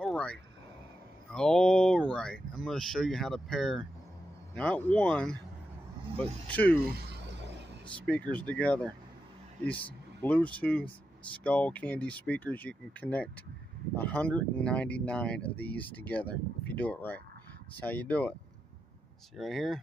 All right. All right. I'm to show you how to pair not one, but two speakers together. These Bluetooth Skullcandy speakers, you can connect 199 of these together if you do it right. That's how you do it. See right here?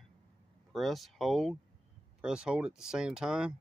Press, hold, press, hold at the same time.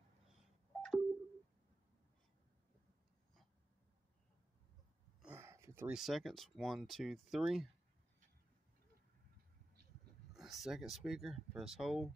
Three seconds. One, two, three. Second speaker, press hold,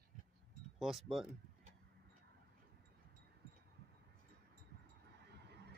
plus button.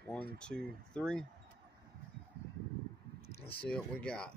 One, two, three. Let's see what we got.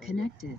Connected.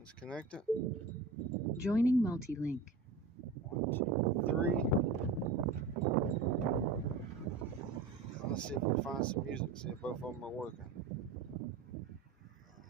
That one's connected. Joining multi-link. One, two, three. Let's see if we find some music. See if both of them are working.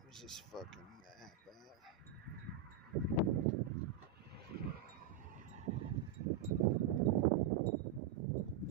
Where's this fucking app at?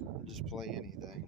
I'll just play anything.